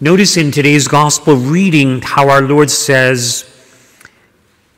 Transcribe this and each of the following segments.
Notice in today's gospel reading how our Lord says,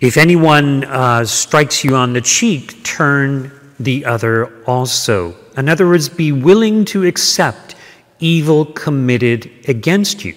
If anyone uh, strikes you on the cheek, turn the other also. In other words, be willing to accept evil committed against you.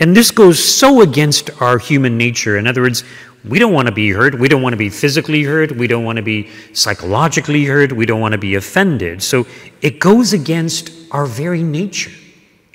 And this goes so against our human nature. In other words, we don't want to be hurt. We don't want to be physically hurt. We don't want to be psychologically hurt. We don't want to be offended. So it goes against our very nature.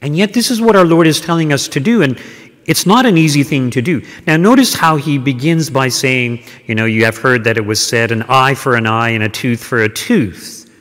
And yet, this is what our Lord is telling us to do. And it's not an easy thing to do. Now, notice how he begins by saying, you know, you have heard that it was said, an eye for an eye and a tooth for a tooth.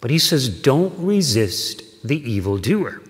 But he says, don't resist the evildoer.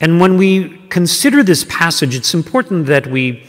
And when we consider this passage, it's important that we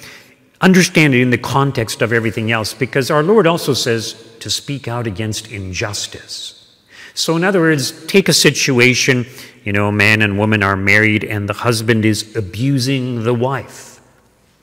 understand it in the context of everything else, because our Lord also says to speak out against injustice. So, in other words, take a situation, you know, a man and woman are married and the husband is abusing the wife,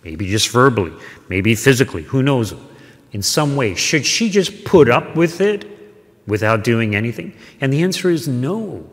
maybe just verbally, maybe physically, who knows, in some way. Should she just put up with it without doing anything? And the answer is no.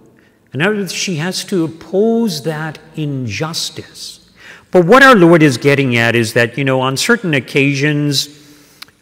In other words, she has to oppose that injustice. But what our Lord is getting at is that, you know, on certain occasions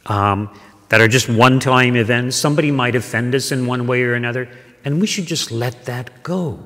um, that are just one time events, somebody might offend us in one way or another, and we should just let that go.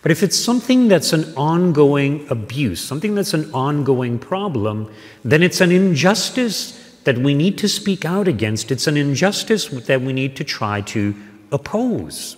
But if it's something that's an ongoing abuse, something that's an ongoing problem, then it's an injustice that we need to speak out against. It's an injustice that we need to try to oppose.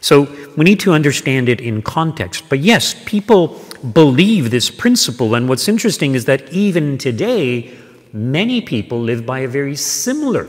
So we need to understand it in context. But yes, people believe this principle. And what's interesting is that even today, many people live by a very similar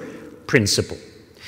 principle.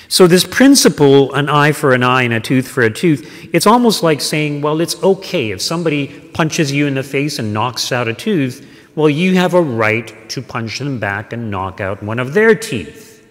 So, this principle, an eye for an eye and a tooth for a tooth, it's almost like saying, well, it's okay if somebody punches you in the face and knocks out a tooth, well, you have a right to punch them back and knock out one of their teeth.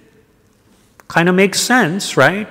Kind of makes sense, right?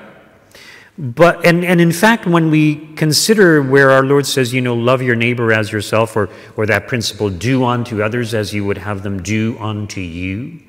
But, and, and in fact, when we consider where our Lord says, you know, love your neighbor as yourself, or, or that principle, do unto others as you would have them do unto you,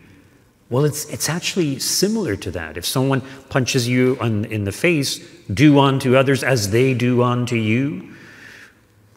well, it's, it's actually similar to that. If someone punches you on, in the face, do unto others as they do unto you,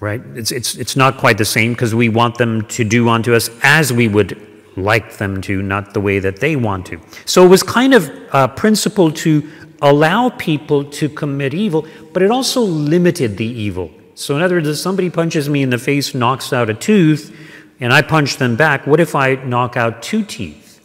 right? It's, it's, it's not quite the same because we want them to do unto us as we would like them to, not the way that they want to. So it was kind of a principle to allow people to commit evil, but it also limited the evil. So, in other words, if somebody punches me in the face, knocks out a tooth, and I punch them back, what if I knock out two teeth?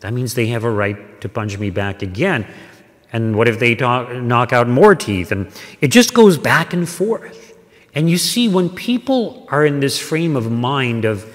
That means they have a right to punch me back again. And what if they talk, knock out more teeth? And it just goes back and forth. And you see, when people are in this frame of mind of,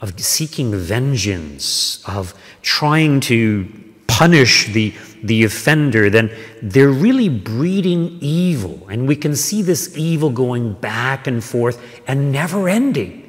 of seeking vengeance, of trying to punish the, the offender, then they're really breeding evil. And we can see this evil going back and forth and never ending.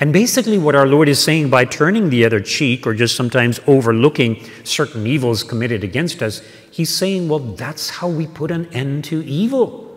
And basically, what our Lord is saying by turning the other cheek or just sometimes overlooking certain evils committed against us, He's saying, well, that's how we put an end to evil.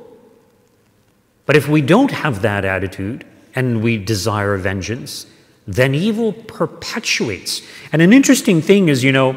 But if we don't have that attitude and we desire vengeance, then evil perpetuates. And an interesting thing is, you know,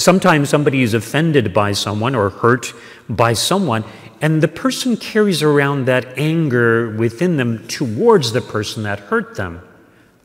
Sometimes somebody is offended by someone or hurt by someone, and the person carries around that anger within them towards the person that hurt them.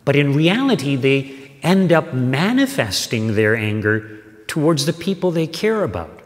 But in reality, they end up manifesting their anger towards the people they care about.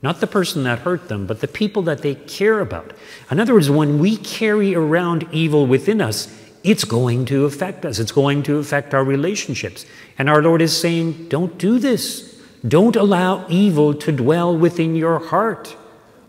Not the person that hurt them, but the people that they care about. In other words, when we carry around evil within us, it's going to affect us. It's going to affect our relationships. And our Lord is saying, don't do this. Don't allow evil to dwell within your heart.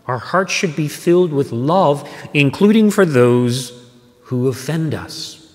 Our heart should be filled with love, including for those who offend us.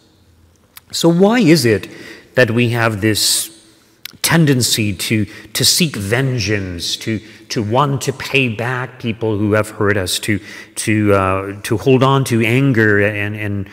So, why is it that we have this tendency to, to seek vengeance, to, to want to pay back people who have hurt us, to, to, uh, to hold on to anger and, and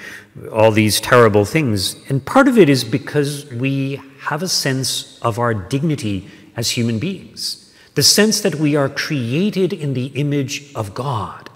all these terrible things? And part of it is because we have a sense of our dignity as human beings. The sense that we are created in the image of God.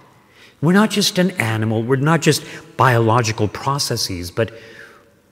We're not just an animal, we're not just biological processes, but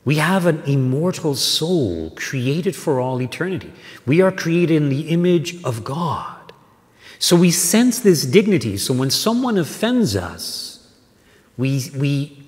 we have an immortal soul created for all eternity. We are created in the image of God. So we sense this dignity. So when someone offends us, we, we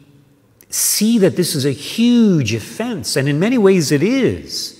see that this is a huge offense, and in many ways it is.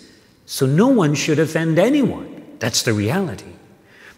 So no one should offend anyone. That's the reality.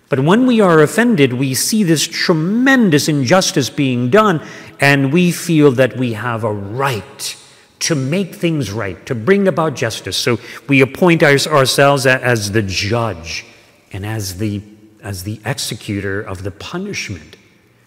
But when we are offended, we see this tremendous injustice being done, and we feel that we have a right to make things right, to bring about justice. So we appoint our, ourselves as the judge and as the, as the executor of the punishment.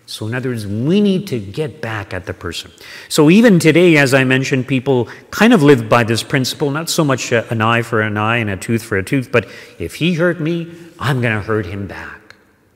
So, in other words, we need to get back at the person. So, even today, as I mentioned, people kind of live by this principle not so much an eye for an eye and a tooth for a tooth, but if he hurt me, I'm going to hurt him back.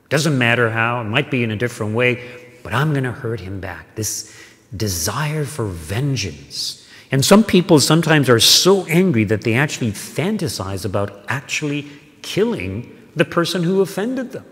Doesn't matter how, it might be in a different way, but I'm going to hurt him back. This desire for vengeance. And some people sometimes are so angry that they actually fantasize about actually killing the person who offended them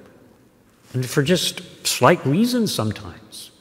and for just slight reasons sometimes.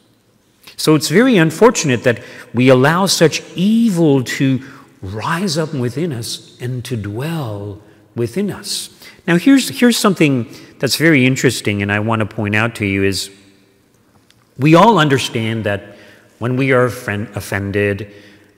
So it's very unfortunate that we allow such evil to rise up within us and to dwell within us. Now here's here's something that's very interesting and I want to point out to you is we all understand that when we are offended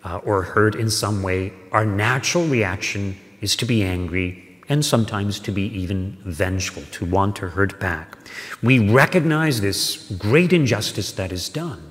uh, or hurt in some way, our natural reaction is to be angry and sometimes to be even vengeful, to want to hurt back. We recognize this great injustice that is done.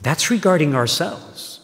That's regarding ourselves.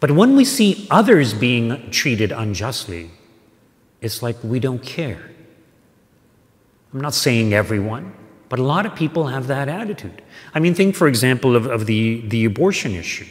But when we see others being treated unjustly, it's like we don't care. I'm not saying everyone, but a lot of people have that attitude. I mean, think, for example, of, of the, the abortion issue.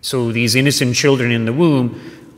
So these innocent children in the womb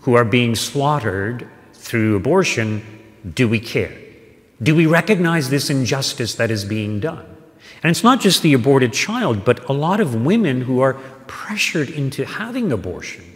who are being slaughtered through abortion, do we care? Do we recognize this injustice that is being done? And it's not just the aborted child, but a lot of women who are pressured into having abortions.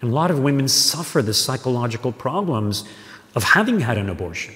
And a lot of women suffer the psychological problems of having had an abortion.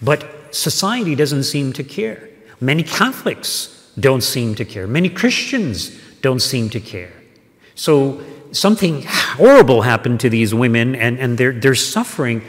But society doesn't seem to care. Many Catholics don't seem to care. Many Christians don't seem to care. So something horrible happened to these women, and, and they're, they're suffering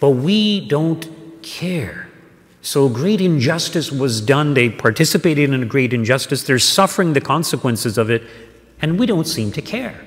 but we don't care. So great injustice was done. They participated in a great injustice. They're suffering the consequences of it, and we don't seem to care.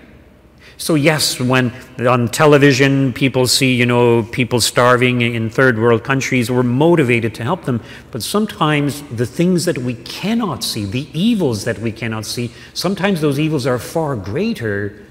So yes, when on television people see, you know, people starving in third world countries, we're motivated to help them. But sometimes the things that we cannot see, the evils that we cannot see, sometimes those evils are far greater,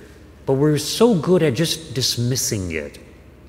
but we're so good at just dismissing it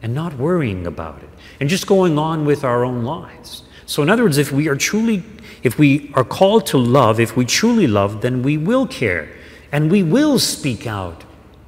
and not worrying about it and just going on with our own lives. So, in other words, if we are truly, if we are called to love, if we truly love, then we will care and we will speak out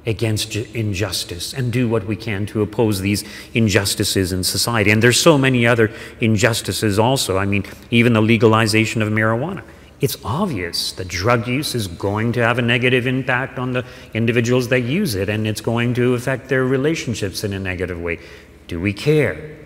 against injustice and do what we can to oppose these injustices in society. And there's so many other injustices also. I mean, even the legalization of marijuana. It's obvious that drug use is going to have a negative impact on the individuals that use it, and it's going to affect their relationships in a negative way. Do we care?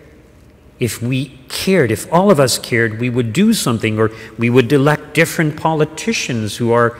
If we cared, if all of us cared, we would do something, or we would elect different politicians who are,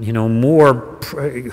you know, more,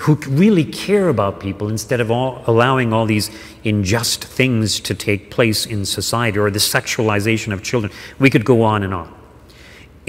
who really care about people instead of all, allowing all these unjust things to take place in society, or the sexualization of children. We could go on and on.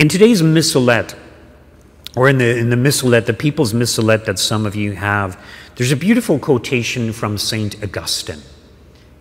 In today's missalette, or in the, in the missalette, the people's missalette that some of you have, there's a beautiful quotation from St. Augustine.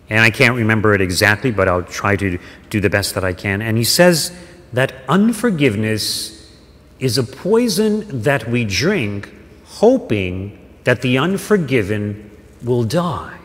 And I can't remember it exactly, but I'll try to do the best that I can. And he says that unforgiveness is a poison that we drink, hoping that the unforgiven will die.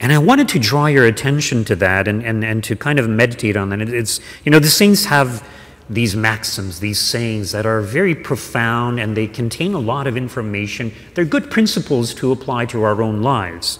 And I wanted to draw your attention to that and, and, and to kind of meditate on that. It's, you know, the saints have these maxims, these sayings that are very profound and they contain a lot of information. They're good principles to apply to our own lives.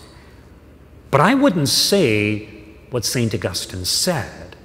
But I wouldn't say what St. Augustine said.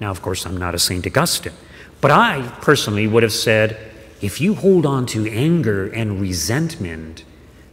Now, of course, I'm not a St. Augustine, but I personally would have said if you hold on to anger and resentment,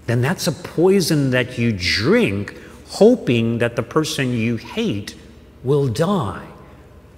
then that's a poison that you drink hoping that the person you hate will die.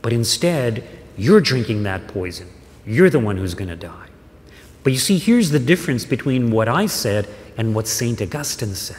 But instead, you're drinking that poison. You're the one who's going to die. But you see, here's the difference between what I said and what St. Augustine said.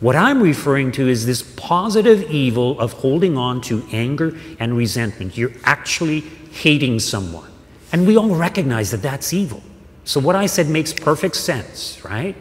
What I'm referring to is this positive evil of holding on to anger and resentment. You're actually hating someone. And we all recognize that that's evil. So what I said makes perfect sense, right?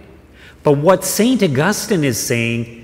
But what St. Augustine is saying,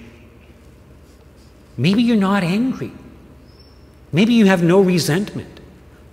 maybe you're not angry. Maybe you have no resentment.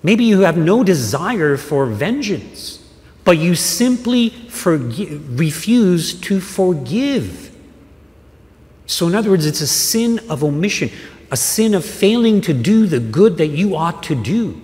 Maybe you have no desire for vengeance, but you simply refuse to forgive. So, in other words, it's a sin of omission, a sin of failing to do the good that you ought to do.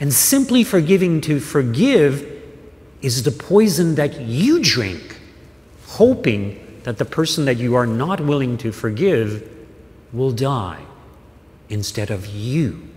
And simply forgiving to forgive is the poison that you drink, hoping that the person that you are not willing to forgive will die instead of you.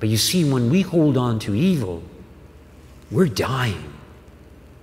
But you see, when we hold on to evil, we're dying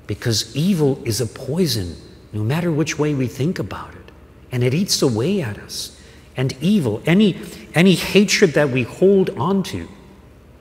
because evil is a poison, no matter which way we think about it, and it eats away at us. And evil, any, any hatred that we hold on to,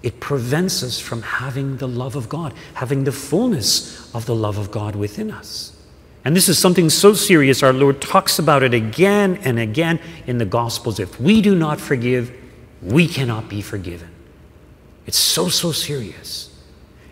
it prevents us from having the love of God, having the fullness of the love of God within us. And this is something so serious, our Lord talks about it again and again in the Gospels. If we do not forgive, we cannot be forgiven. It's so, so serious.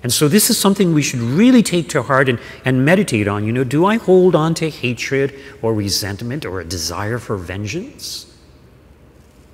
And so, this is something we should really take to heart and, and meditate on. You know, do I hold on to hatred or resentment or a desire for vengeance?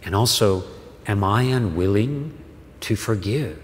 And also, am I unwilling to forgive?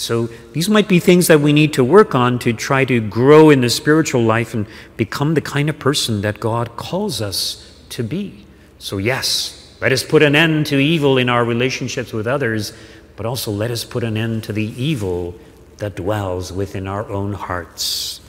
So, these might be things that we need to work on to try to grow in the spiritual life and become the kind of person that God calls us to be. So, yes, let us put an end to evil in our relationships with others, but also let us put an end to the evil that dwells within our own hearts.